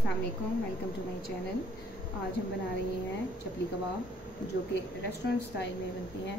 Aslam welcome to my channel आज हम बना रहे हैं चपली कबाब, जो कि रेस्टोरेंट स्टाइल में बनते हैं,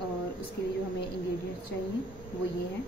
और उसके लिए जो हमें इंग्रेडिएंट्स चाहिए, वो ये हैं।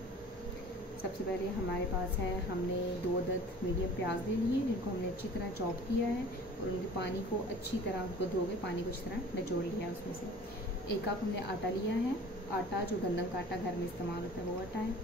सबसे पहले हमारे पास है, हमने दो अदद मीडियम प्याज ले लिए, जिनको हमने अच्छी तरह चॉप किया है, और उनके पानी को अच्छी तरह उनको धो के पानी को अच्छी तरह निचोड़ लिया है उसमें से। एक कप हमने आटा लिया है। आटा जो गंदम का आटा घर में इस्तेमाल होता है, वो आटा है।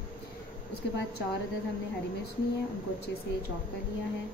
उसके बाद चार अदद हमने हरी मिर्च ली है, उनको अच्छे से चॉप कर लिया है।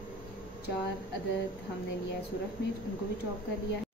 चार अदद हमने लिया है सुरख मिर्च, उनको भी चॉप कर लिया है।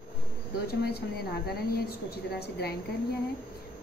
दो चम्मच हमने नारदाना लिया है, जिसको अच्छी तरह से ग्राइंड कर लिया है,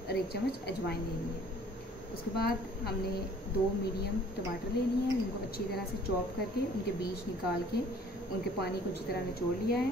और एक चम्मच अजवाइन ले लिया है। उसके बाद हमने दो मीडियम टमाटर ले लिए हैं, उनको अच्छी तरह से चॉप करके उनके बीज निकाल के उनके पानी को अच्छी तरह निचोड़ लिया है,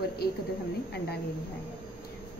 और एक अदद हमने अंडा ले लिया है।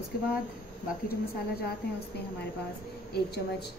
उसके बाद बाकी जो मसाला जाते हैं, उसमें हमारे पास एक चम्मच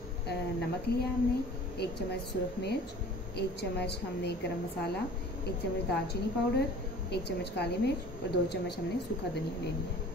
नमक लिया हमने, एक चम्मच सुरख मिर्च एक चम्मच हमने गरम मसाला, एक चम्मच दालचीनी पाउडर, एक चम्मच काली मिर्च और दो चम्मच हमने सूखा धनिया ले लिया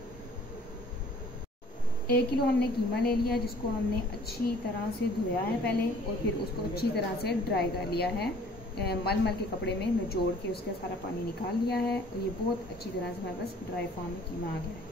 एक किलो हमने कीमा ले लिया, जिसको हमने अच्छी तरह से धोया है पहले और फिर उसको अच्छी तरह से ड्राई कर लिया है। मल मल के कपड़े में निचोड़ के उसका सारा पानी निकाल लिया है और ये बहुत अच्छी तरह से हमारे पास ड्राई फॉर्म में कीमा आ गया है।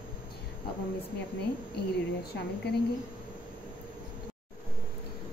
अब हम इसमें अपने इंग्रेडिएंट्स शामिल करेंगे।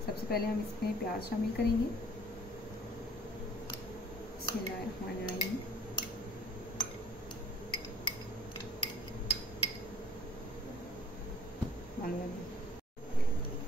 सबसे पहले हम इसमें प्याज शामिल करेंगे।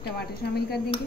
टमाटर शामिल कर देंगे।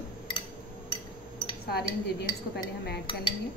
सारे इंग्रेडिएंट्स को पहले हम ऐड कर लेंगे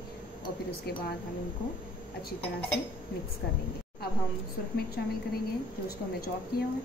और फिर उसके बाद हम इनको अच्छी तरह से मिक्स कर लेंगे। अब हम सुरख मिर्च शामिल करेंगे, जो उसको हमने चॉप किया हुआ है।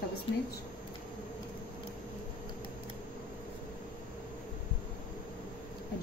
सब्ज मिर्च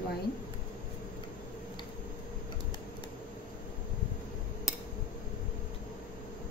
अजवाइन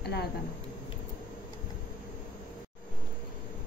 अनारदाना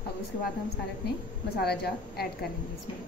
अब उसके बाद हम सारे अपने मसाला जार ऐड कर लेंगे इसमें।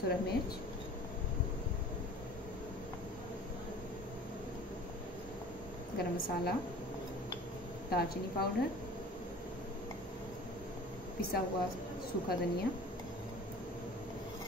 सुरख मिर्च। गरम मसाला। दालचीनी पाउडर पिसा हुआ सूखा धनिया।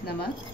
नमक।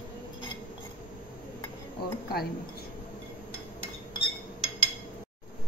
और काली मिर्च।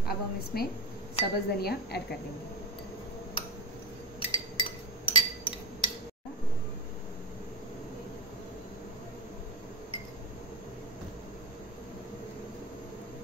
अब हम इसमें सब्ज धनिया ऐड कर देंगे।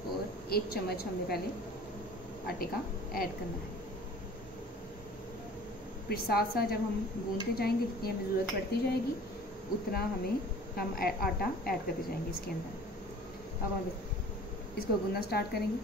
और एक चम्मच हमने पहले आटे का ऐड करना है। फिर साथ साथ जब हम गूंदते जाएँगे, जितनी हमें ज़रूरत पड़ती जाएगी, उतना हमें हम आटा ऐड करते जाएँगे इसके अंदर। अब हम इसको गूंदना स्टार्ट करेंगे।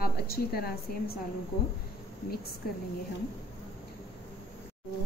आप अच्छी तरह से मसालों को मिक्स कर लेंगे हम। तो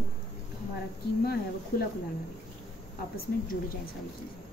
हमारा कीमा है, वो खुला खुला ना आपस में जुड़ जाए सारी चीज़ें।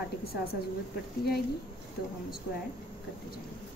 आटे के साथ साथ ज़रूरत पड़ती जाएगी तो हम उसको ऐड करते जाएँगे।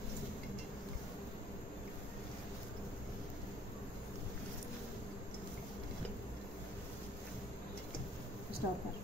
स्टॉपर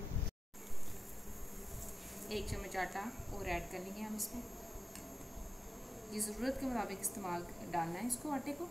एक चम्मच आटा और ऐड कर लेंगे हम इसमें। ये ज़रूरत के मुताबिक इस्तेमाल डालना है इसको आटे को।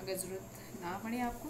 अगर ज़रूरत ना पड़े आपको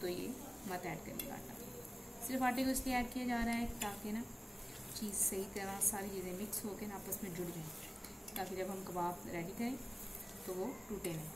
तो ये मत ऐड करिएगा आटा। सिर्फ़ आटे को इसलिए ऐड किया जा रहा है ताकि ना चीज़ सही तरह सारी चीज़ें मिक्स होकर ना आपस में जुड़ जाएँ। ताकि जब हम कबाब रेडी करें तो वो टूटे नहीं।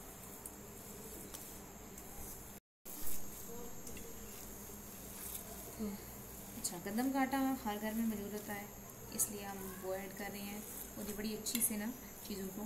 अच्छा कदम का आटा हर घर में मौजूद होता है। इसलिए हम वो ऐड कर रहे हैं। और ये बड़ी अच्छी से ना चीज़ों को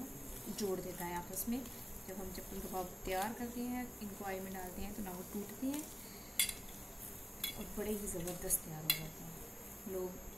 जोड़ देता है आपस में। जब हम चप्पल कबाब तैयार करते हैं, इनको आई में डालते हैं तो ना वो टूटते हैं। और बड़े ही ज़बरदस्त तैयार हो जाते हैं। लोग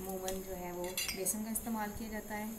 मोमन जो है वो बेसन का इस्तेमाल किया जाता है,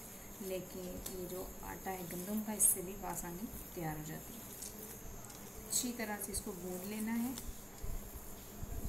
लेकिन ये जो आटा है, गंदम का, इससे भी आसानी तैयार हो जाती है। अच्छी तरह से इसको गूंद लेना है।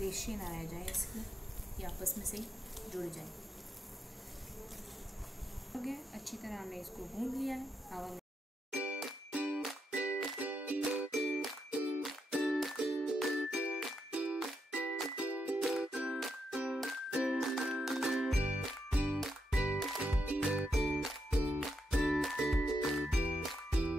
रेशे ना रह जाए इसकी ये आपस में से जुड़ जाए। हो गया अच्छी